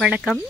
வணக்கம்.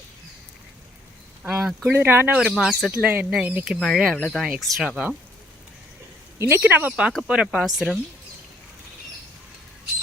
குளிரான ஒரு மாதத்தில் என்ன இன்னைக்கு மழை? அவ்வளோதான் எக்ஸ்ட்ராவா இன்றைக்கி நம்ம பார்க்க போகிற பாசுரம்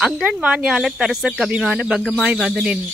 அங்கன் மான்யால தரசர் கவிமான பங்கமாய் வந்து நின்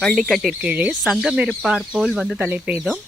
பள்ளிக்கட்டிற்கீழே சங்கம் இருப்பார் போல் வந்து தலை பெய்தோம்.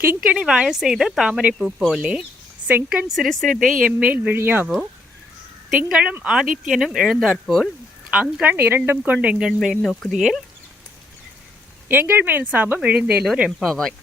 கிங்கிணி வாய செய்த தாமரை பூ போலே செங்கன் சிறு சிறிதே எம்மேல் விழியாவோ திங்களும் ஆதித்யனும் எழுந்தாற்போல் அங்கண் இரண்டும் கொண்டு எங்கண் மேல் நோக்குதியேல் எங்கள் மேல் சாபம் இழிந்தேலோர் எம்பாவாய்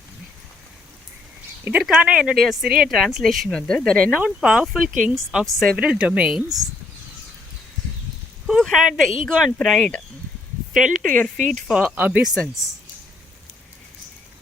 இதற்கான என்னுடைய சிறிய டிரான்ஸ்லேஷன் வந்து த renowned powerful kings of several domains who had the ego and pride fell to your feet for obeisance.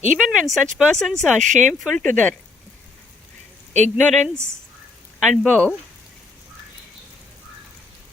Even when such persons are shameful to their ignorance and bow,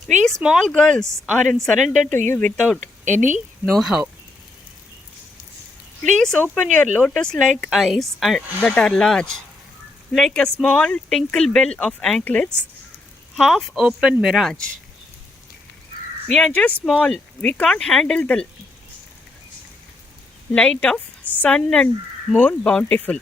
we small girls are in surrender to you without any know-how. Please open your lotus like eyes uh, that are large, like a small tinkle bell of anklets, half open mirage. We are just small, we can't handle the light of sun and moon bountiful.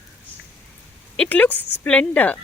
It looks splendor,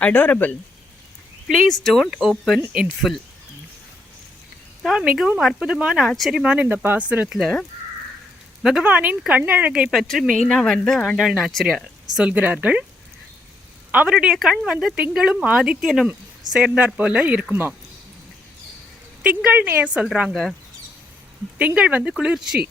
adorable. Please don't open in full. தான் மிகவும் அற்புதமான ஆச்சரியமான இந்த பாசுரத்தில் பகவானின் கண்ணழகை பற்றி மெயினாக வந்து ஆண்டாள் நாச்சியார் சொல்கிறார்கள். அவருடைய கண் வந்து திங்களும் ஆதித்யனும் சேர்ந்தாற் போல இருக்குமா? திங்கள் ஏன் சொல்கிறாங்க திங்கள் வந்து குளிர்ச்சி.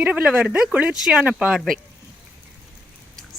இரவில் வருது குளிர்ச்சியான பார்வை.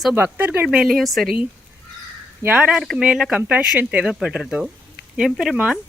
ஸோ பக்தர்கள் மேலேயும் சரி யார் யாருக்கு மேலே கம்பேஷன் தேவைப்படுறதோ எம்பெருமான்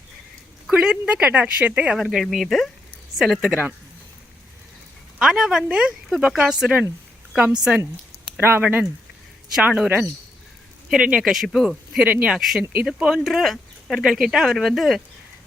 குளிர்ந்த கடாட்சியத்தை அவர்கள் மீது செலுத்துகிறான். ஆனால் வந்து இப்போ பகாசுரன் கம்சன் ராவணன் சாணூரன் ஹிரண்யகஷிப்பு ஹிரண்யாக்ஷன் இது போன்றவர்கள்கிட்ட அவர் வந்து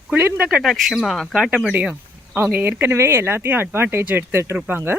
குளிர்ந்த கட்டாட்சமாக காட்ட முடியும். அவங்க ஏற்கனவே எல்லாத்தையும் அட்வான்டேஜ் எடுத்துகிட்டு இருப்பாங்க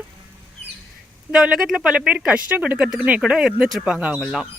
இந்த உலகத்தில் பல பேர் கஷ்டம் கொடுக்கறதுக்குனே கூட இருந்துகிட்ருப்பாங்க அவங்கெல்லாம்.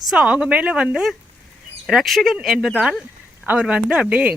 ஸோ அவங்க மேலே வந்து ரக்ஷகன் என்பதால் அவர் வந்து அப்படியே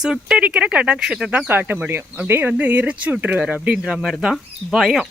சுட்டரிக்கிற கடாட்சத்தை தான் காட்ட முடியும். அப்படியே வந்து எரிச்சு விட்டுருவார் அப்படின்ற மாதிரி தான் பயம்.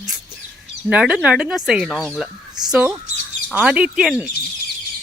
நடு நடுங்க செய்யணும் அவங்கள. ஸோ ஆதித்யன்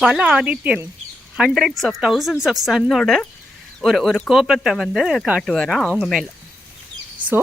பல Adityan hundreds of thousands of சன்னோட ஒரு ஒரு கோபத்தை வந்து காட்டுவாராம் அவங்க மேலே. ஸோ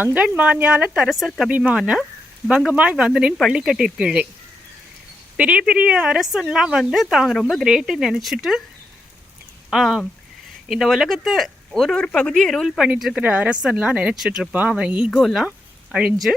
அங்கன் மான்யால தரசர் கபிமான பங்கமாய் வந்தனின் பள்ளிக்கட்டிற்கீழே பெரிய பெரிய அரசன்லாம் வந்து தாங்க ரொம்ப கிரேட்டு நினச்சிட்டு இந்த உலகத்தை ஒரு ஒரு பகுதியை ரூல் பண்ணிட்டு இருக்கிற அரசன்லாம் நினச்சிட்ருப்பான் அவன் ஈகோலாம் அழிஞ்சு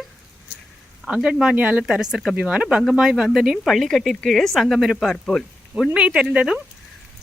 அங்கன்மானியால அரசருக்கு அபிமான பங்கமாய் வந்தனின் பள்ளிக்கட்டிற்கீழே சங்கம் இருப்பார் போல். உண்மை தெரிந்ததும்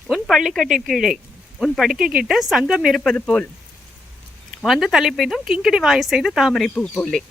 உன் பள்ளிக்கட்டிற்கீழே உன் படுக்கை கிட்ட சங்கம் இருப்பது போல். வந்து தலைப்பெய்தும் கிங்கிடி வாய் செய்து தாமரை பூ போலே.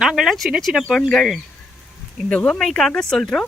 நாங்களாம் சின்ன சின்ன பெண்கள். இந்த உவமைக்காக சொல்கிறோம்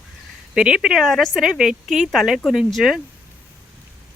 பெரிய பெரிய அரசரை வெட்கி தலை குனிஞ்சு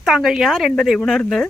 தாங்கள் யார் என்பதை உணர்ந்து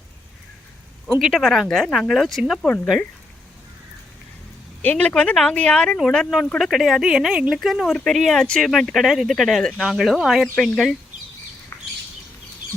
உங்ககிட்ட வராங்க. நாங்களோ சின்ன பொண்கள். எங்களுக்கு வந்து நாங்கள் யாருன்னு உணரணும்னு கூட கிடையாது. ஏன்னா எங்களுக்குன்னு ஒரு பெரிய அச்சீவ்மெண்ட் கிடையாது இது கிடையாது. நாங்களோ ஆயர் பெண்கள்.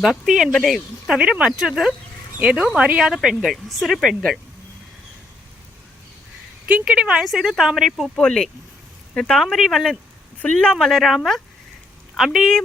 பக்தி என்பதை தவிர மற்றது எதுவும் அறியாத பெண்கள் சிறு பெண்கள். கிங்கிணி வாய் செய்த தாமரை பூ போலே. இந்த தாமரை வள ஃபுல்லாக மலராமல் அப்படியே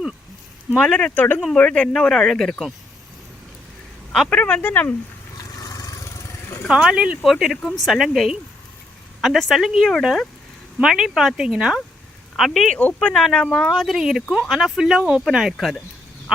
மலர தொடங்கும் பொழுது என்ன ஒரு அழகு இருக்கும். அப்புறம் வந்து நம் காலில் போட்டிருக்கும் சலங்கை. அந்த சலங்கையோட மணி பார்த்தீங்கன்னா அப்படியே ஓப்பன் ஆன மாதிரி இருக்கும். ஆனால் ஃபுல்லாகவும் ஓப்பன் ஆகிருக்காது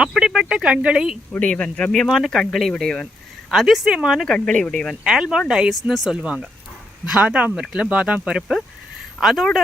அப்படிப்பட்ட கண்களை உடையவன் ரம்யமான கண்களை உடையவன் அதிசயமான கண்களை உடையவன் ஆல்பாண்ட் ஐஸ்னு சொல்லுவாங்க. பாதாம் இருக்குல்ல பாதாம் பருப்பு. அதோட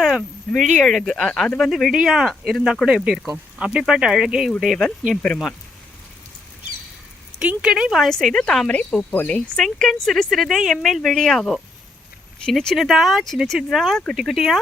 விழி அழகு அது வந்து விழியாக இருந்தால் கூட எப்படி இருக்கும்? அப்படிப்பட்ட அழகை உடையவன் என் பெருமான் கிங்கனை வாய் செய்து தாமரை பூ போலே. செங்கன் சிறு சிறிதே எம்மேல் விழியாவோ. சின்ன சின்னதா சின்ன சின்னதா குட்டி குட்டியா.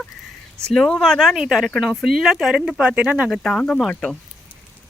ஸ்லோவாக தான் நீ திறக்கணும். ஃபுல்லாக திறந்து பார்த்தேன்னா நாங்கள் தாங்க மாட்டோம்.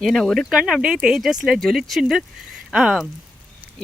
ஏன்னா ஒரு கண் அப்படியே தேஜஸில் ஜொலிச்சுண்டு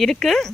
இருக்குது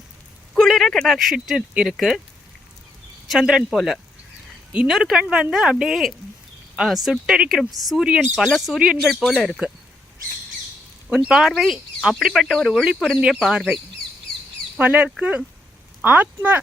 குளிர கடாட்சிட்டு இருக்குது சந்திரன் போல். இன்னொரு கண் வந்து அப்படியே சுட்டரிக்கிற சூரியன் பல சூரியன்கள் போல் இருக்குது உன் பார்வை அப்படிப்பட்ட ஒரு ஒளி பொருந்திய பார்வை. பலருக்கு ஆத்ம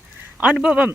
அனுபவம்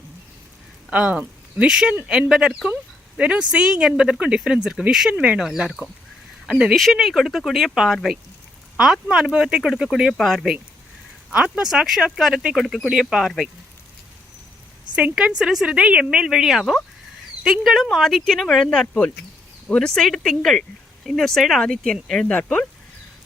விஷன் என்பதற்கும் வெறும் சீயிங் என்பதற்கும் டிஃப்ரென்ஸ் இருக்குது விஷன் வேணும் எல்லாருக்கும். அந்த விஷனை கொடுக்கக்கூடிய பார்வை ஆத்ம அனுபவத்தை கொடுக்கக்கூடிய பார்வை ஆத்ம சாட்சா்காரத்தை கொடுக்கக்கூடிய பார்வை. செங்கன் சிறு சிறிதே எம்மேல் வழியாகவும் திங்களும் ஆதித்யனும் எழுந்தாற்போல். ஒரு சைடு திங்கள் இன்னொரு சைடு ஆதித்யன் எழுந்தாற்போல்.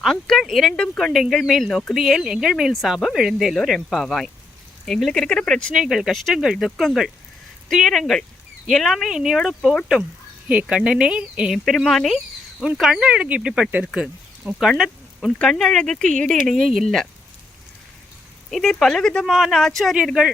அங்கள் இரண்டும் கொண்டு எங்கள் மேல் நோக்குதியேல் எங்கள் மேல் சாபம் எழுந்தேலோ ரெம்பாவாய். எங்களுக்கு இருக்கிற பிரச்சனைகள் கஷ்டங்கள் துக்கங்கள் துயரங்கள் எல்லாமே என்னையோட போட்டும். ஏ கண்ணனே என் பெருமானே உன் கண்ணழகு இப்படிப்பட்டிருக்கு. உன் கண்ண உன் கண்ணழகுக்கு ஈடு இணையே இல்லை. இதை பலவிதமான ஆச்சாரியர்கள்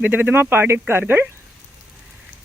விதவிதமாக பாடியிருக்கார்கள்.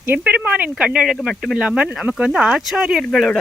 எம்பெருமானின் கண்ணழகு மட்டுமில்லாமல் நமக்கு வந்து ஆச்சாரியர்களோட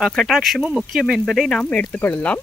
கட்டாட்சமும் முக்கியம் என்பதை நாம் எடுத்துக்கொள்ளலாம்.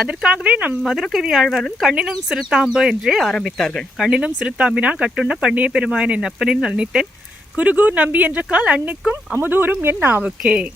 அதற்காகவே நம் மதுரகவி ஆழ்வாரும் கண்ணினும் சிறுத்தாம்பு என்றே ஆரம்பித்தார்கள். கண்ணினும் சிறுத்தாம்பினால் கட்டுண்ண பண்ணிய பெருமாயன் என் அப்பனின் நன்னித்தேன் குருகூர் நம்பி என்ற கால் அன்னிக்கும் அமுதூரும் என் நாவுக்கே.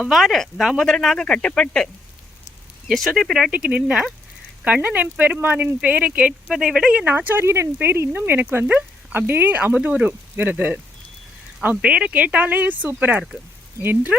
அவ்வாறு தாமோதரனாக கட்டப்பட்டு யசோதை பிராட்டிக்கு நின்ன கண்ணன் எம்பெருமானின் பேரை கேட்பதை விட என் ஆச்சாரியனின் பேர் இன்னும் எனக்கு வந்து அப்படியே அமுதூறுகிறது. அவன் பேரை கேட்டாலே சூப்பராக இருக்கு. என்று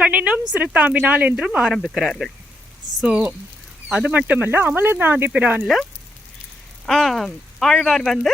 கண்ணினும் சிறுத்தாம்பினால் என்றும் ஆரம்பிக்கிறார்கள். ஸோ அது மட்டுமல்ல அமலநாதி பிரானில் ஆழ்வார் வந்து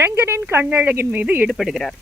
ரங்கனின் கண்ணழகின் மீது ஈடுபடுகிறார்.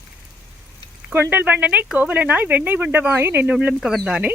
கொண்டல் வண்ணனை கோவலனாய் வெண்ணெய் உண்டவாயின் என் உள்ளம் கவர்ந்தானே.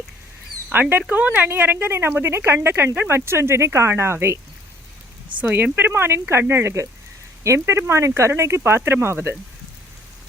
அண்டர்கோன் அணியரங்கனின் அமுதினை கண்ட கண்கள் மற்றொன்றினை காணாவே. ஸோ எம்பெருமானின் கண்ணழகு எம்பெருமானின் கருணைக்கு பாத்திரமாவது.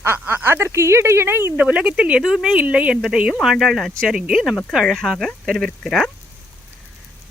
அதற்கு ஈடு இணை இந்த உலகத்தில் எதுவுமே இல்லை என்பதையும் ஆண்டாள் நாச்சியார் இங்கே நமக்கு அழகாக தெரிவிக்கிறார்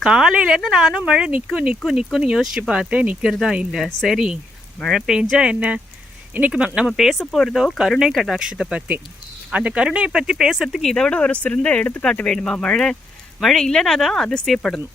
காலையிலேருந்து நானும் மழை நிற்கும் நிற்கும் நிற்கும்னு யோசிச்சு பார்த்தேன். நிற்கிறதா இல்லை. சரி மழை பெஞ்சா என்ன? இன்றைக்கி ம- நம்ம பேச போகிறதோ கருணை கடாட்சத்தை பற்றி அந்த கருணையை பற்றி பேசுறதுக்கு இதை விட ஒரு சிறந்த எடுத்துக்காட்டு வேணுமா? மழை மழை இல்லைனா தான் அதிசயப்படணும்.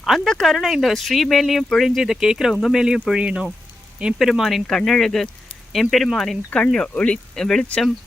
அந்த கருணை இந்த ஸ்ரீ மேலேயும் பொழிஞ்சு இதை கேட்குற உங்கள் மேலேயும் பொழியணும். எம்பெருமானின் கண்ணழகு எம்பெருமானின் கண் ஒளி வெளிச்சம்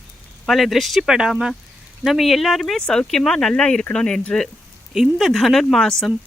பல திருஷ்டிப்படாமல் நம்ம எல்லாருமே சௌக்கியமாக நல்லா இருக்கணும் என்று இந்த தனுர்மாசம்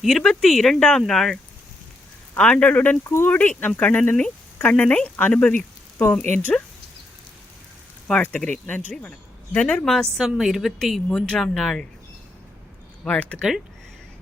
இருபத்தி இரண்டாம் நாள் ஆண்டளுடன் கூடி நம் கண்ணனை கண்ணனை அனுபவிப்போம் என்று வாழ்த்துகிறேன். நன்றி வணக்கம். தனுர்மாசம் இருபத்தி மூன்றாம் நாள் வாழ்த்துக்கள்.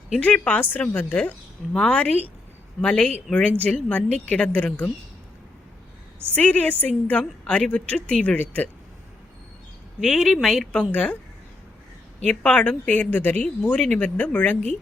இன்றைய பாசுரம் வந்து மாறி மலை முழஞ்சில் மன்னி கிடந்திருங்கும் சீரிய சிங்கம் அறிவுற்று தீவிழித்து. வேரி மயிர்பங்க எப்பாடும் பேர்ந்துதறி மூறி நிமிர்ந்து முழங்கி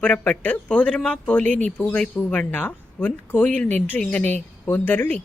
புறப்பட்டு போதருமா போலே நீ பூவை பூவண்ணா உன் கோயில் நின்று இங்கனே போந்தருளி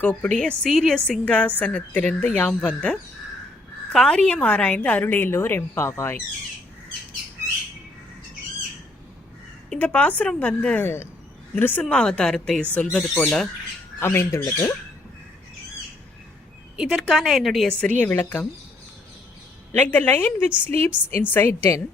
கோப்புடைய சீரிய சிங்காசனத்திலிருந்து யாம் வந்த காரியம் ஆராய்ந்து அருளையிலோர் எம்பாவாய். இந்த பாசுரம் வந்து நிருசிம்மாவதாரத்தை சொல்வது போல அமைந்துள்ளது இதற்கான என்னுடைய சிறிய விளக்கம் like the lion which sleeps inside den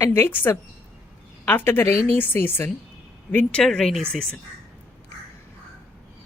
and wakes up after the rainy season winter rainy season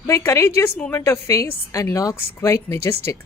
by courageous movement of face and locks quite majestic,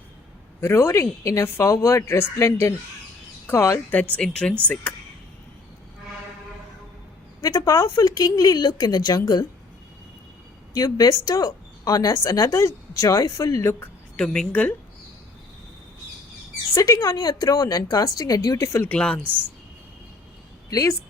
roaring in a forward resplendent call that's intrinsic. With a powerful kingly look in the jungle, you bestow on us another joyful look to mingle. Sitting on your throne and casting a dutiful glance, please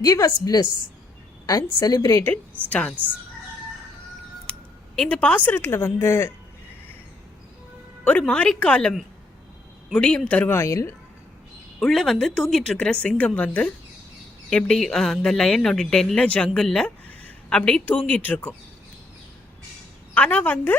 give us bliss and celebrated stance. இந்த பாசுரத்தில் வந்து ஒரு மாரிக்காலம் முடியும் தருவாயில் உள்ளே வந்து தூங்கிட்டுருக்கிற சிங்கம் வந்து எப்படி அந்த லயனோட டென்னில் ஜங்கிளில் அப்படியே தூங்கிட்டுருக்கும் இருக்கும் ஆனால் வந்து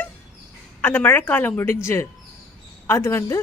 அந்த மழைக்காலம் முடிஞ்சு அது வந்து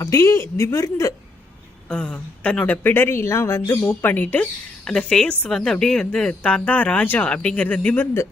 அப்படியே நிமிர்ந்து தன்னோட பிடரியெல்லாம் வந்து மூவ் பண்ணிட்டு அந்த ஃபேஸ் வந்து அப்படியே வந்து தான் தான் ராஜா அப்படிங்கிறத நிமிர்ந்து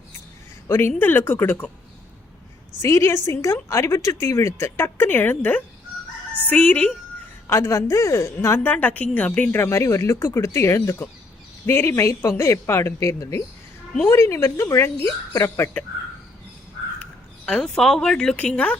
ஒரு இந்த லுக்கு கொடுக்கும். சீரிய சிங்கம் அறிவற்று தீவிழுத்து டக்குன்னு எழுந்து சீறி அது வந்து நான் தான் டக்கிங் அப்படின்ற மாதிரி ஒரு லுக்கு கொடுத்து எழுந்துக்கும். வேரி மயிர்பொங்க எப்பாடும் பேர்ந்தொல்லி மூறி நிமிர்ந்து முழங்கி புறப்பட்டு. அது ஃபார்வர்ட் லுக்கிங்காக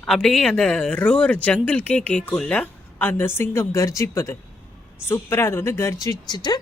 அப்படியே அந்த ரோர் ஜங்கிள்கே கேட்கும்ல அந்த சிங்கம் கர்ஜிப்பது. சூப்பராக அது வந்து கர்ஜிச்சுட்டு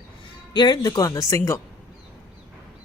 எழுந்துக்கும் அந்த சிங்கம்.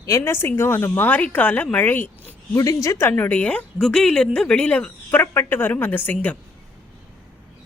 என்ன சிங்கம்? அந்த மாரிக்கால மழை முடிஞ்சு தன்னுடைய குகையிலிருந்து வெளியில் புறப்பட்டு வரும் அந்த சிங்கம்.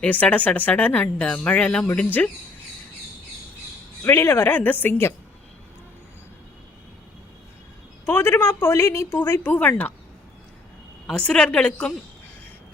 ஏ, சட சட சடன் அந்த மழையெல்லாம் முடிஞ்சு வெளியில் வர அந்த சிங்கம். போதிருமா போலே நீ பூவை பூவண்ணா. அசுரர்களுக்கும்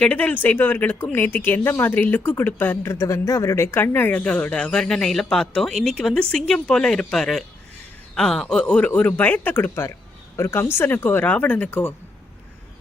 கெடுதல் செய்பவர்களுக்கும் நேத்திக்கு எந்த மாதிரி லுக்கு கொடுப்பார்ன்றது வந்து அவருடைய கண்ணழகோட வர்ணனையில் பார்த்தோம். இன்னைக்கு வந்து சிங்கம் போல இருப்பார். ஒரு ஒரு பயத்தை கொடுப்பார். ஒரு கம்சனுக்கோ ராவணனுக்கோ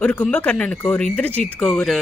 ஒரு கும்பகர்ணனுக்கோ ஒரு இந்திரஜித்துக்கோ ஒரு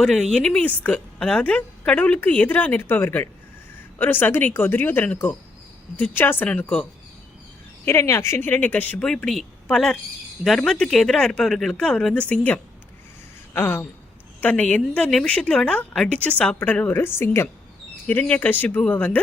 ஒரு எனிமீஸ்க்கு அதாவது கடவுளுக்கு எதிராக நிற்பவர்கள். ஒரு சகுனிக்கோ துரியோதனனுக்கோ துச்சாசனனுக்கோ ஹிரண்யாக்ஷன் ஹிரண்யகஷ்பு இப்படி பலர் தர்மத்துக்கு எதிராக இருப்பவர்களுக்கு அவர் வந்து சிங்கம். தன்னை எந்த நிமிஷத்தில் வேணால் அடித்து சாப்பிட்ற ஒரு சிங்கம். ஹிரண்யகஷ்புவை வந்து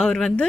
அவர் வந்து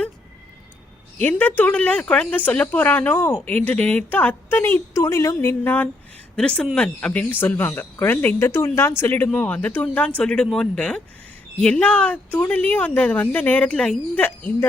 எந்த தூணில் குழந்தை சொல்ல போகிறானோ என்று நினைத்து அத்தனை தூணிலும் நின்னான் நிருசிம்மன் அப்படின்னு சொல்லுவாங்க. குழந்தை இந்த தூண் தான் சொல்லிடுமோ அந்த தூண் தான் சொல்லிடுமோன்னு எல்லா தூணிலையும் அந்த வந்த நேரத்தில் இந்த இந்த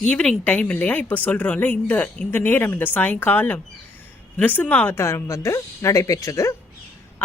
ஈவினிங் டைம் இல்லையா? இப்போ சொல்கிறோம்ல இந்த இந்த நேரம் இந்த சாயங்காலம் நிருசிம்ம அவதாரம் வந்து நடைபெற்றது.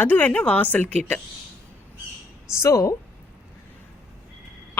அது என்ன? வாசல் கிட்ட. ஸோ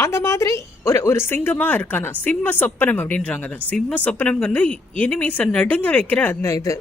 அந்த மாதிரி ஒரு ஒரு சிங்கமாக இருக்கானா? சிம்ம சொப்பனம் அப்படின்றாங்க தான் சிம்ம சொப்பனம் வந்து எனிமீஸை நடுங்க வைக்கிற அந்த இது.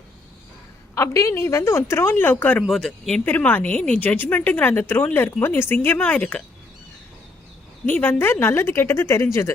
அப்படியே நீ வந்து உன் த்ரோனில் உட்காரும்போது என் பெருமானே நீ ஜட்ஜ்மெண்ட்டுங்கிற அந்த த்ரோனில் இருக்கும்போது நீ சிங்கமாக இருக்க. நீ வந்து நல்லது கெட்டது தெரிஞ்சது.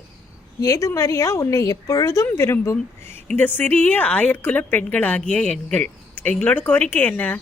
ஏதுமறியா உன்னை எப்பொழுதும் விரும்பும் இந்த சிறிய ஆயர்குல பெண்களாகிய எண்கள். எங்களோட கோரிக்கை என்ன?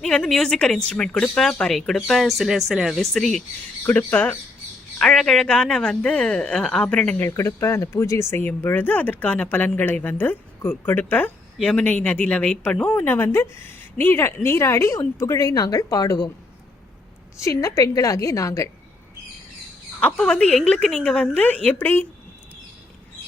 நீ வந்து மியூசிக்கல் இன்ஸ்ட்ருமெண்ட் கொடுப்ப பறை கொடுப்ப சில சில விசிறி கொடுப்ப அழகழகான வந்து ஆபரணங்கள் கொடுப்ப அந்த பூஜை செய்யும் பொழுது அதற்கான பலன்களை வந்து கு- கொடுப்ப. யமுனை நதியில் வெயிட் பண்ணுவோம் உன்னை வந்து நீரா நீராடி உன் புகழை நாங்கள் பாடுவோம். சின்ன பெண்களாகிய நாங்கள். அப்போ வந்து எங்களுக்கு நீங்கள் வந்து எப்படி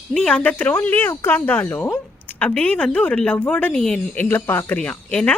நீ அந்த த்ரோன்லேயே உட்கார்ந்தாலும் அப்படியே வந்து ஒரு லவ்வோட நீ என்- எங்களை பார்க்குறியா? ஏன்னா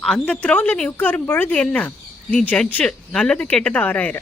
அந்த த்ரோனில் நீ உட்காரும் பொழுது என்ன? நீ ஜட்ஜு நல்லது கெட்டது ஆராயிற.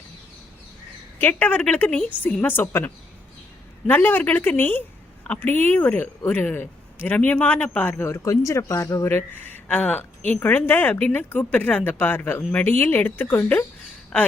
கெட்டவர்களுக்கு நீ சிம்ம சொப்பனம். நல்லவர்களுக்கு நீ அப்படியே ஒரு ஒரு ரம்யமான பார்வை ஒரு கொஞ்சிற பார்வை ஒரு என் குழந்தை அப்படின்னு கூப்பிடுற அந்த பார்வை உன் மடியில் எடுத்துக்கொண்டு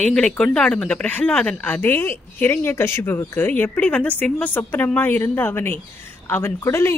எங்களை கொண்டாடும் அந்த பிரகலாதன் அதே ஹிரண்ய கஷிபுவுக்கு எப்படி வந்து சிம்ம சொப்பனமா இருந்த அவனை அவன் குடலை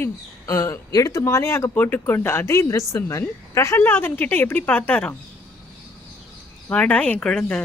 எடுத்து மாலையாக போட்டுக்கொண்ட அதே நிருசிம்மன் பிரகலாதன் கிட்ட எப்படி பார்த்தாராம்? வாடா என் குழந்தை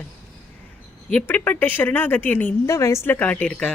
எப்படிப்பட்ட சரணாகதியை நீ இந்த வயசுல காட்டியிருக்க?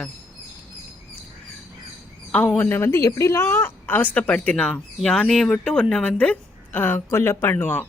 அவன் உன்னை வந்து எப்படிலாம் அவஸ்தப்படுத்தினான் யானையை விட்டு உன்னை வந்து கொல்ல பண்ணுவான்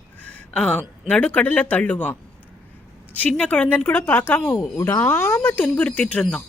நடுக்கடலை தள்ளுவான். சின்ன குழந்தைன்னு கூட பார்க்காம விடாம துன்புறுத்திட்டு இருந்தான்.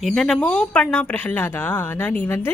என்னென்னமோ பண்ணான் பிரகலாதா ஆனால் நீ வந்து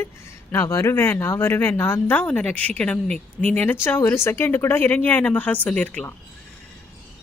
நான் வருவேன் நான் வருவேன் நான் தான் உன்னை ரட்சிக்கணும் நீ நீ நினச்சா ஒரு செகண்டு கூட ஹிரண்யாய நமகா சொல்லியிருக்கலாம்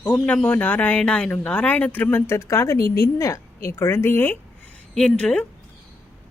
ஓம் நமோ நாராயணா எனும் நாராயண திருமந்தத்துக்காக நீ நின்ன என் குழந்தையே என்று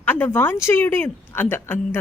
அந்த வாஞ்சையுடைய அந்த அந்த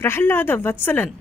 பிரகலாத வத்சலன்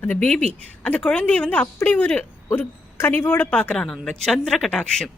அந்த பேபி அந்த குழந்தைய வந்து அப்படி ஒரு ஒரு கனிவோடு பார்க்குறான் அந்த சந்திர கட்டாட்சம்.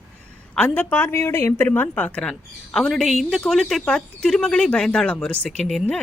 அந்த பார்வையோட எம்பெருமான் பார்க்குறான். அவனுடைய இந்த கோலத்தை பார்த்து திருமகளை பயந்தாளாம். ஒரு செகண்ட் என்ன?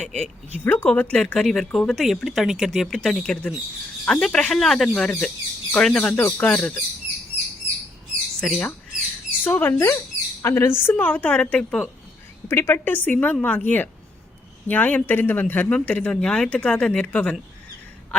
இவ்வளோ கோபத்தில் இருக்கார் இவர் கோவத்தை எப்படி தணிக்கிறது எப்படி தணிக்கிறதுன்னு. அந்த பிரகலாதன் வருது. குழந்தை வந்து உட்காருறது. சரியா? ஸோ வந்து அந்த நிருசிம்ம அவதாரத்தை இப்போ இப்படிப்பட்ட சிம்மமாகிய நியாயம் தெரிந்தவன் தர்மம் தெரிந்தவன் நியாயத்துக்காக நிற்பவன்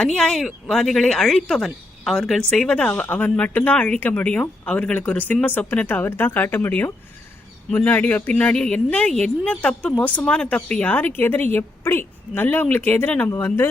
அநியாயவாதிகளை அழிப்பவன் அவர்கள் செய்வதை அவ அவன் மட்டும்தான் அழிக்க முடியும். அவர்களுக்கு ஒரு சிம்ம சொப்பனத்தை அவர் தான் காட்ட முடியும். முன்னாடியோ பின்னாடியோ என்ன என்ன தப்பு மோசமான தப்பு யாருக்கு எதிர எப்படி நல்லவங்களுக்கு எதிர நம்ம வந்து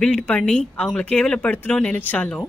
பில்ட் பண்ணி அவங்கள கேவலப்படுத்தணும்னு நினச்சாலும்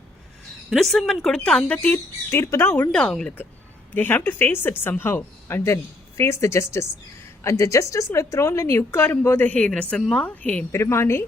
நிருசிம்மன் கொடுத்த அந்த தீர் தீர்ப்பு தான் உண்டு அவங்களுக்கு. They have to face it somehow and then face the justice அந்த ஜஸ்டிஸ்ங்கிற த்ரோனில் நீ உட்காரும்போது ஹே நரசிம்மா ஹே பெருமானே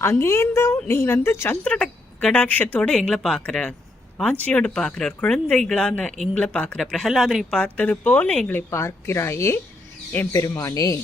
அங்கேருந்தும் நீ வந்து சந்திர டக்- கடாட்சத்தோடு எங்களை பார்க்குற வாஞ்சியோடு பார்க்குற ஒரு குழந்தைகளான எங்களை பார்க்குற பிரகலாதனை பார்த்தது போல எங்களை பார்க்கிறாயே என் பெருமானே.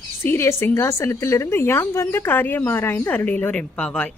சீரிய சிங்காசனத்திலிருந்து யாம் வந்த காரியம் ஆராய்ந்து அருளிலோர் எம்பாவாய்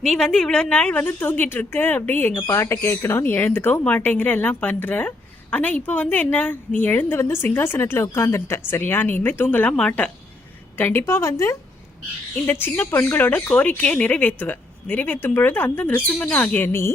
நீ வந்து இவ்வளோ நாள் வந்து தூங்கிட்டு இருக்க அப்படி எங்கள் பாட்டை கேட்கணும் நீ எழுந்துக்கவும் மாட்டேங்கிற எல்லாம் பண்ணுற ஆனால் இப்போ வந்து என்ன? நீ எழுந்து வந்து சிங்காசனத்தில் உட்காந்துட்ட சரியா? நீ இனிமேல் தூங்கலாம் மாட்ட. கண்டிப்பாக வந்து இந்த சின்ன பெண்களோட கோரிக்கையை நிறைவேற்றுவேன் நிறைவேற்றும் பொழுது அந்த நிருசிம்மனாகிய நீ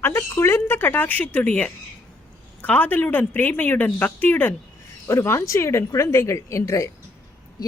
அந்த குளிர்ந்த கடாட்சத்துடைய காதலுடன் பிரேமையுடன் பக்தியுடன் ஒரு வாஞ்சையுடன் குழந்தைகள் என்ற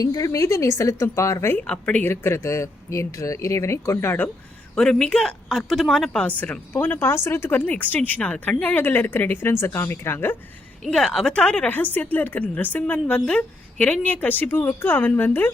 எங்கள் மீது நீ செலுத்தும் பார்வை அப்படி இருக்கிறது என்று இறைவனை கொண்டாடும் ஒரு மிக அற்புதமான பாசுரம். போன பாசுரத்துக்கு வந்து எக்ஸ்டென்ஷனாக கண்ணழகில் இருக்கிற டிஃப்ரென்ஸை காமிக்கிறாங்க. இங்கே அவதார ரகசியத்தில் இருக்கிற நரசிம்மன் வந்து ஹிரண்ய கசிபுவுக்கு அவன் வந்து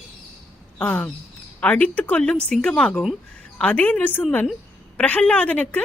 அடித்து கொள்ளும் சிங்கமாகவும் அதே நிருசிம்மன் பிரகல்லாதனுக்கு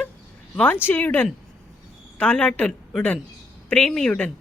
வாஞ்சையுடன் தாலாட்டுடன் பிரேமியுடன்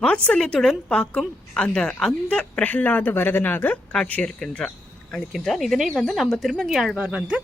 வாத்சல்யத்துடன் பார்க்கும் அந்த அந்த பிரகல்லாத வரதனாக காட்சியிருக்கின்றார் அளிக்கின்றார். இதனை வந்து நம்ம திருமங்கி ஆழ்வார் வந்து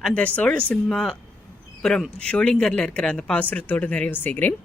அந்த சோழ சிம்மாபுரம் ஷோலிங்கரில் இருக்கிற அந்த பாசுரத்தோடு நிறைவு செய்கிறேன்.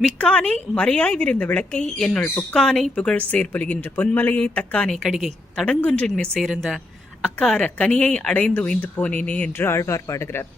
மிக்கானை மறையாய் விரிந்த விளக்கை என்னுள் புக்கானை புகழ் சேர்ப்பொலிகின்ற பொன்மலையை தக்கானை கடிகை தடங்குன்றின்மை சேர்ந்த அக்கார கனியை அடைந்து உய்ந்து போனேனே என்று ஆழ்வார் பாடுகிறார்.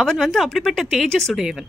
அவன் வந்து அப்படிப்பட்ட தேஜஸ் உடையவன்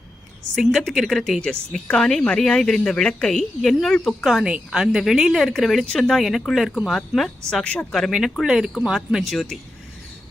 சிங்கத்துக்கு இருக்கிற தேஜஸ். மிக்கானே மறையாய் விரிந்த விளக்கை என்னுள் புக்கானே அந்த வெளியில் இருக்கிற வெளிச்சம் தான் எனக்குள்ள இருக்கும் ஆத்ம சாட்சாத்காரம் எனக்குள்ள இருக்கும் ஆத்ம ஜோதி.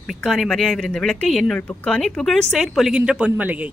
மிக்கானை மறையாய் விரிந்த விளக்கை என்னுள் புக்கானே புகழ் சேர் பொலிகின்ற பொன்மலையை.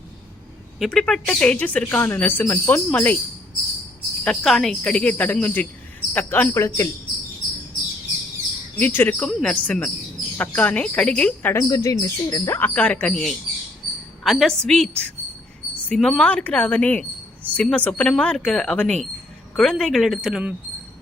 எப்படிப்பட்ட தேஜஸ் இருக்கான் நரசிம்மன்? பொன்மலை. தக்கானை கடிகை தடங்குன்றின் தக்கான் குளத்தில் வீற்றிருக்கும் நரசிம்மன். தக்கானே கடிகை தடங்குன்றின் மிஸ் இருந்த அக்காரக்கனியை. அந்த ஸ்வீட் சிம்மமாக இருக்கிற அவனே சிம்ம சொப்பனமாக இருக்கிற அவனே குழந்தைகளிடத்திலும்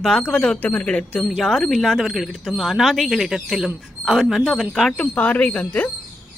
பாகவதோத்தமர்களிடத்தும் யாரும் இல்லாதவர்களிடத்தும் அனாதைகளிடத்திலும் அவன் வந்து அவன் காட்டும் பார்வை வந்து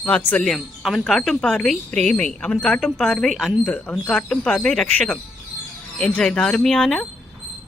வாத்சல்யம். அவன் காட்டும் பார்வை பிரேமை அவன் காட்டும் பார்வை அன்பு அவன் காட்டும் பார்வை ரக்ஷகம் என்ற இந்த அருமையான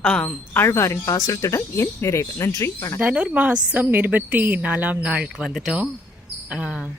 ஆழ்வாரின் பாசுரத்துடன் என் நிறைவு. நன்றி தனுர் மாதம் இருபத்தி நாலாம் நாளுக்கு வந்துட்டோம்.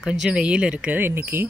கொஞ்சம் வெயில் இருக்குது இன்னைக்கு.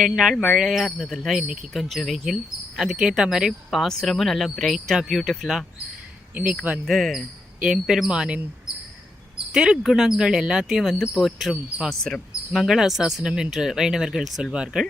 ரெண்டு நாள் மழையாக இருந்ததில்ல இன்றைக்கி கொஞ்சம் வெயில். அதுக்கேற்ற மாதிரி பாசுரமும் நல்லா பிரைட்டாக பியூட்டிஃபுல்லாக இன்றைக்கி வந்து எம்பெருமானின் திருக்குணங்கள் எல்லாத்தையும் வந்து போற்றும் பாசுரம். மங்களாசாசனம் என்று வைணவர்கள் சொல்வார்கள்.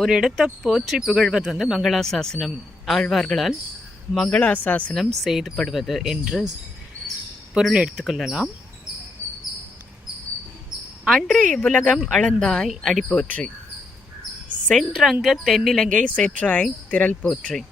ஒரு இடத்தை போற்றி புகழ்வது வந்து மங்களாசாசனம். ஆழ்வார்களால் மங்களாசாசனம் செய்துபடுவது என்று பொருள் எடுத்துக்கொள்ளலாம் அன்று இவ்வுலகம் அளந்தாய் அடிப்போற்றி. சென்றங்க தென்னிலங்கை செற்றாய் திரள் போற்றி.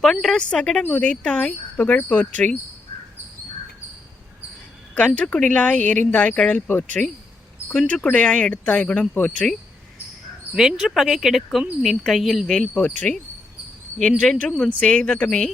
பொன்ற சகடம் உதைத்தாய் புகழ் போற்றி. கன்று குடிலாய் எரிந்தாய் கழல் போற்றி. குன்று குடையாய் எடுத்தாய் குணம் போற்றி. வென்று பகை கெடுக்கும் நின் கையில் வேல் போற்றி. என்றென்றும் உன் சேவகமே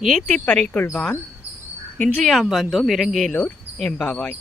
ஏத்தி பறைக்கொள்வான் இன்று யாம் வந்தோம் இறங்கேலோர் எம்பாவாய்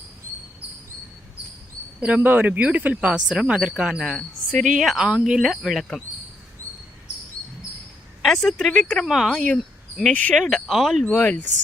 ரொம்ப ஒரு பியூட்டிஃபுல் பாசுரம் அதற்கான சிறிய ஆங்கில விளக்கம் as a Trivikrama you measured all worlds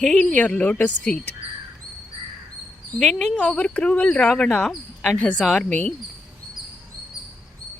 hail your lotus feet winning over cruel Ravana and his army.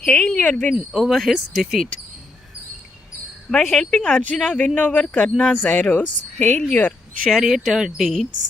Hail your win over his defeat. By helping Arjuna win over Karna's arrows, hail your charioteer deeds.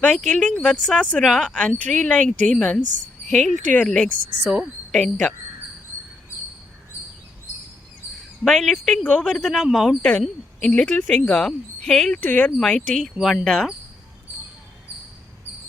By killing Vatsasura and tree like demons, hail to your legs so tender. By lifting Govardhana mountain in little finger, hail to your mighty wonder.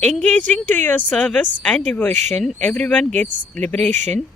Engaging to your service and devotion, everyone gets liberation.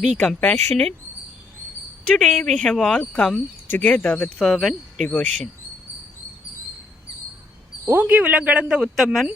Be compassionate. Today we have all come together with fervent devotion. ஓங்கி உலகளந்த உத்தமன்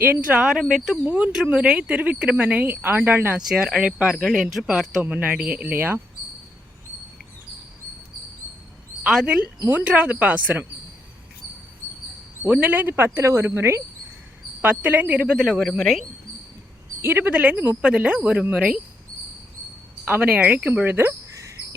என்று ஆரம்பித்து மூன்று முறை திருவிக்கிரமனை ஆண்டாள் நாச்சியார் அழைப்பார்கள் என்று பார்த்தோம் முன்னாடியே இல்லையா அதில் மூன்றாவது பாசுரம் ஒன்றுலேருந்து பத்தில் ஒரு முறை பத்துலேருந்து இருபதில் ஒரு முறை இருபதுலேருந்து முப்பதில் ஒரு முறை அவனை அழைக்கும் பொழுது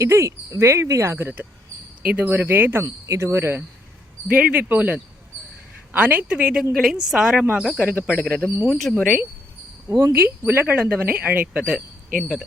இது வேள்வியாகிறது. இது ஒரு வேதம் இது ஒரு வேள்வி போல. அனைத்து வேதங்களின் சாரமாக கருதப்படுகிறது. மூன்று முறை ஓங்கி உலகளந்தவனை அழைப்பது என்பது.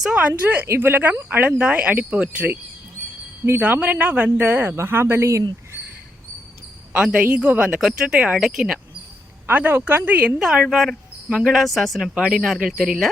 ஸோ அன்று இவ்வுலகம் அளந்தாய் அடிப்போற்றி. நீ வாமரனா வந்த மகாபலியின் அந்த ஈகோவை அந்த குற்றத்தை அடக்கின. அதை உட்காந்து எந்த ஆழ்வார் மங்களாசாசனம் பாடினார்கள் தெரியல?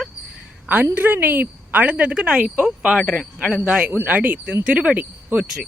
அன்று நீ அளந்ததுக்கு நான் இப்போ பாடுறேன். அளந்தாய் உன் அடி உன் திருவடி போற்றி.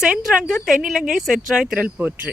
சென்றங்கு தென்னிலங்கை செற்றாய் திரள் போற்று.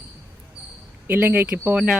இலங்கைக்கு போன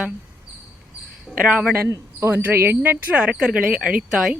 ராவணன் போன்ற எண்ணற்ற அரக்கர்களை அழித்தாய்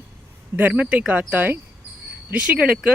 தர்மத்தை காத்தாய் ரிஷிகளுக்கு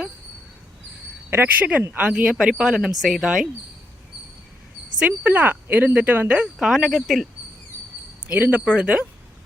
ரக்ஷகன் ஆகிய பரிபாலனம் செய்தாய். சிம்பிளாக இருந்துட்டு வந்து கானகத்தில் இருந்த பொழுது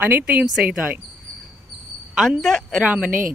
அனைத்தையும் செய்தாய். அந்த ராமனே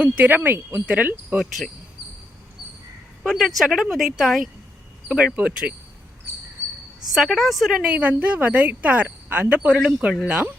உன் திறமை உன் திரள் போற்று. உன்ற சகடம் உதைத்தாய் புகழ் போற்றி. சகடாசுரனை வந்து வதைத்தார் அந்த பொருளும் கொள்ளலாம்.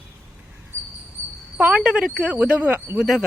பாண்டவருக்கு உதவ உதவ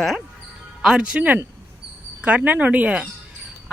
அர்ஜுனன் கர்ணனுடைய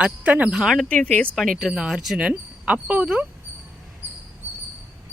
அத்தனை பானத்தையும் ஃபேஸ் பண்ணிட்டு இருந்தான் அர்ஜுனன் அப்போதும்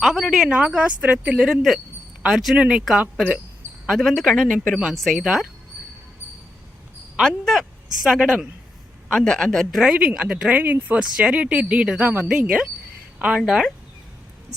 அவனுடைய நாகாஸ்திரத்திலிருந்து அர்ஜுனனை காப்பது. அது வந்து கண்ணன் எம்பெருமான் செய்தார். அந்த சகடம் அந்த அந்த டிரைவிங் அந்த டிரைவிங் ஃபார் சேரிட்டி டீடு தான் வந்து இங்கே ஆண்டாள்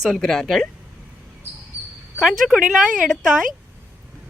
சொல்கிறார்கள். கன்று குடிலாய் எடுத்தாய்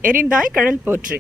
எரிந்தாய் கழல் போற்று.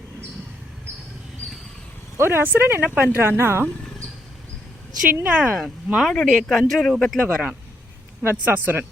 ஒரு அசுரன் என்ன பண்ணுறான்னா சின்ன மாடுடைய கன்று ரூபத்தில் வரான் வத்சாசுரன்.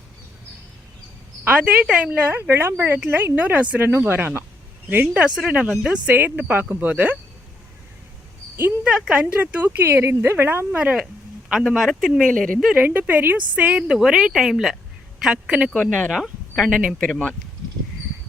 அதே டைமில் விளம்பரத்தில் இன்னொரு அசுரனும் வரானாம். ரெண்டு அசுரனை வந்து சேர்ந்து பார்க்கும்போது இந்த கன்றை தூக்கி எறிந்து விளாமர அந்த மரத்தின் மேல் இருந்து ரெண்டு பேரையும் சேர்ந்து ஒரே டைமில் டக்குன்னு கொன்னாராம் கண்ணன் எம்பெருமான்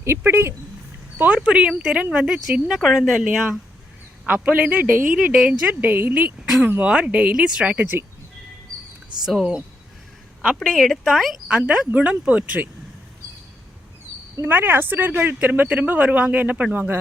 இப்படி போர் புரியும் திறன் வந்து சின்ன குழந்தை இல்லையா? அப்போலேருந்து daily danger daily war daily strategy so அப்படி எடுத்தாய் அந்த குணம் போற்றி. இந்த மாதிரி அசுரர்கள் திரும்ப திரும்ப வருவாங்க என்ன பண்ணுவாங்க?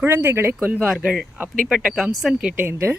குழந்தைகளை கொல்வார்கள். அப்படிப்பட்ட கம்சன் கிட்டேந்து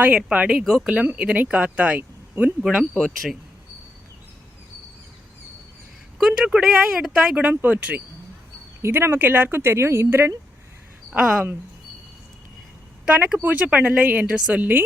ஆயர்பாடி கோகுலம் இதனை காத்தாய் உன் குணம் போற்றி. குன்று குடையாய் எடுத்தாய் குணம் போற்றி. இது நமக்கு எல்லாருக்கும் தெரியும். இந்திரன் தனக்கு பூஜை பண்ணலை என்று சொல்லி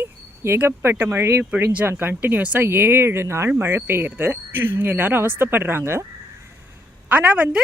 ஏகப்பட்ட மழையை பிழிஞ்சான். கண்டினியூஸாக ஏழு நாள் மழை பெய்யுறது. எல்லாரும் அவஸ்தைப்படுறாங்க. ஆனால் வந்து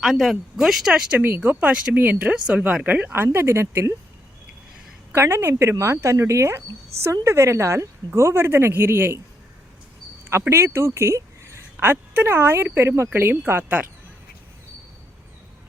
அந்த கோஷ்டாஷ்டமி கோபாஷ்டமி என்று சொல்வார்கள். அந்த தினத்தில் கண்ணன் எம்பெருமான் தன்னுடைய சுண்டு விரலால் கோவர்தனகிரியை அப்படியே தூக்கி அத்தனை ஆயர் பெருமக்களையும் காத்தார்.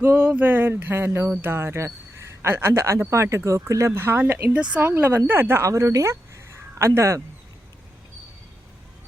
கோவர்தனோதார. அ- அந்த அந்த பாட்டு கோகுல பால இந்த சாங்கில் வந்து அதான் அவருடைய அந்த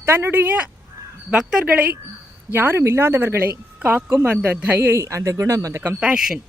தன்னுடைய பக்தர்களை யாரும் இல்லாதவர்களை காக்கும் அந்த தயை அந்த குணம் அந்த கம்பேஷன்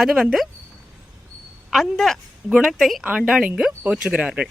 அது வந்து அந்த குணத்தை ஆண்டாள் இங்கு போற்றுகிறார்கள்.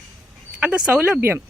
அந்த சௌலபியம்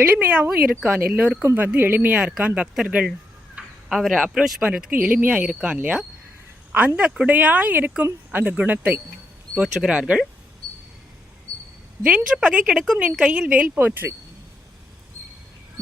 எளிமையாகவும் இருக்கான். எல்லோருக்கும் வந்து எளிமையாக இருக்கான். பக்தர்கள் அவரை அப்ரோச் பண்ணுறதுக்கு எளிமையாக இருக்கான் இல்லையா? அந்த குடையாய் இருக்கும் அந்த குணத்தை போற்றுகிறார்கள். வென்று பகை கிடக்கும் நின் கையில் வேல் போற்று.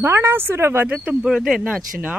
பாணாசுர வதத்தும் பொழுது என்னாச்சுன்னா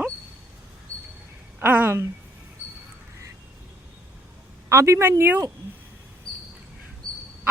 அபிமன்யு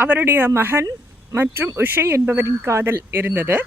அவருடைய மகன் மற்றும் உஷை என்பவரின் காதல் இருந்தது.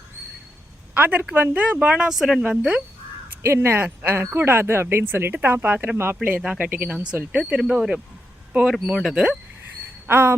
அதற்கு வந்து பாணாசுரன் வந்து என்ன கூடாது அப்படின்னு சொல்லிட்டு தான் பார்க்குற மாப்பிள்ளையை தான் கட்டிக்கணும்னு சொல்லிட்டு திரும்ப ஒரு போர் மூண்டது.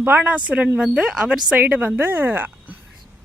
பாணாசுரன் வந்து அவர் சைடு வந்து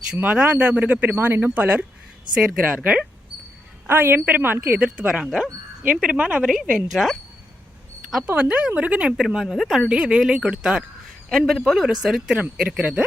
சும்மா தான் அந்த முருகப்பெருமான் இன்னும் பலர் சேர்கிறார்கள் எம்பெருமானுக்கு எதிர்த்து வராங்க. எம்பெருமான் அவரை வென்றார். அப்போ வந்து முருகன் எம்பெருமான் வந்து தன்னுடைய வேலை கொடுத்தார் என்பது போல் ஒரு சரித்திரம் இருக்கிறது.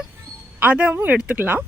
அதவும் எடுத்துக்கலாம்.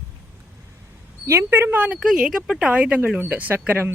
எம்பெருமானுக்கு ஏகப்பட்ட ஆயுதங்கள் உண்டு. சக்கரம்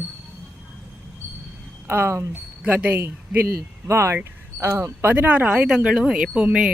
கதை வில் வாழ் பதினாறு ஆயுதங்களும் எப்போவுமே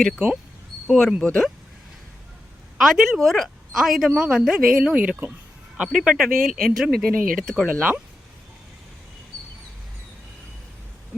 இருக்கும் போரும்போது. அதில் ஒரு ஆயுதமாக வந்து வேலும் இருக்கும். அப்படிப்பட்ட வேல் என்றும் இதனை எடுத்துக்கொள்ளலாம்.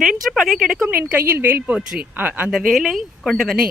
வென்று பகை கிடைக்கும் நின் கையில் வேல் போற்றி. அந்த வேலை கொண்டவனே.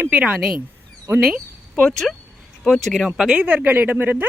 எம்பிரானே உன்னை போற்று போற்றுகிறோம். பகைவர்களிடமிருந்து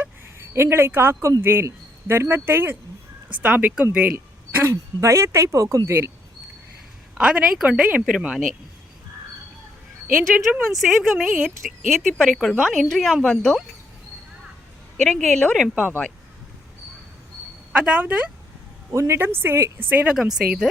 எங்களை காக்கும் வேல் தர்மத்தை ஸ்தாபிக்கும் வேல் பயத்தை போக்கும் வேல். அதனை கொண்ட எம்பெருமானே என்றென்றும் உன் சேவகமே ஏற்றி ஏத்திப்பறை கொள்வான் இன்று யாம் வந்தோம். இறங்கேலோர் எம்பாவாய் அதாவது உன்னிடம் சே சேவகம் செய்து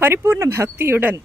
பரிபூர்ண பக்தியுடன்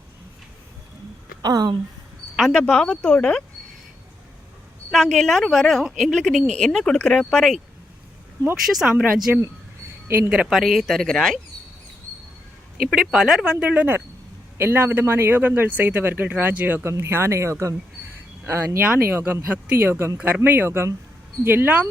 ஆம், அந்த பாவத்தோடு நாங்கள் எல்லாரும் வரோம் எங்களுக்கு நீங்கள் என்ன கொடுக்குற பறை? மோக்ஷ சாம்ராஜ்யம் என்கிற பறையை தருகிறாய். இப்படி பலர் வந்துள்ளனர். எல்லா விதமான யோகங்கள் செய்தவர்கள் ராஜயோகம் ஞான யோகம் ஞான யோகம் பக்தி யோகம் கர்ம யோகம் எல்லாம்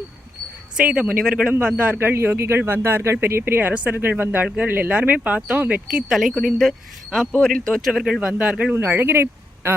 செய்த முனிவர்களும் வந்தார்கள் யோகிகள் வந்தார்கள் பெரிய பெரிய அரசர்கள் வந்தார்கள். எல்லாருமே பார்த்தோம். வெட்கி தலை குனிந்து போரில் தோற்றவர்கள் வந்தார்கள். உன் அழகினை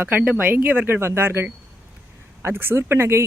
கண்டு மயங்கியவர்கள் வந்தார்கள். அதுக்கு சூர்பனகை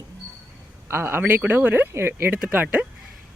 அஹ், அவளே கூட ஒரு எ- எடுத்துக்காட்டு.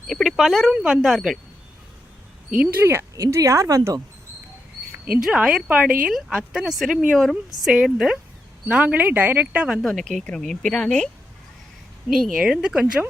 இப்படி பலரும் வந்தார்கள். இன்று இன்று யார் வந்தோம்? இன்று ஆயர்பாடியில் அத்தனை சிறுமியோரும் சேர்ந்து நாங்களே டைரெக்டாக வந்து உன்னை கேட்குறோம் எம்பிரானே நீங்கள் எழுந்து கொஞ்சம்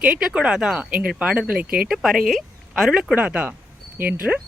கேட்கக்கூடாதா? எங்கள் பாடல்களை கேட்டு பறையை அருளக்கூடாதா? என்று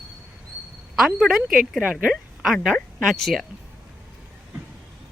அன்புடன் கேட்கிறார்கள் ஆண்டாள் நாச்சியார்.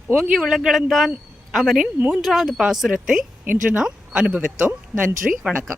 ஓங்கி உலகளந்தான் அவனின் மூன்றாவது பாசுரத்தை இன்று நாம் அனுபவித்தோம். நன்றி வணக்கம்.